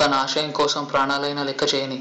తన ఆశయం కోసం ప్రాణాలైనా లెక్క చేయని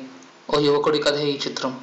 ఓ యువకుడి కథే ఈ చిత్రం.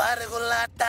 పరుగులాట?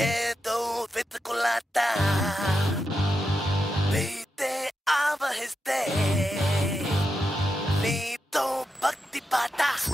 ఏదో వెతుకులాట?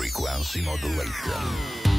Frequency modulation.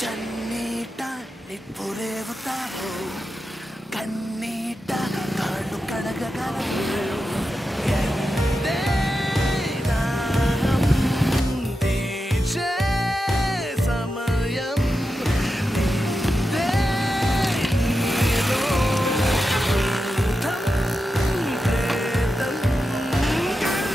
ചന്നീട്ടാൻ നിപ്പുരവുത്താവോ കണ്ണീട്ട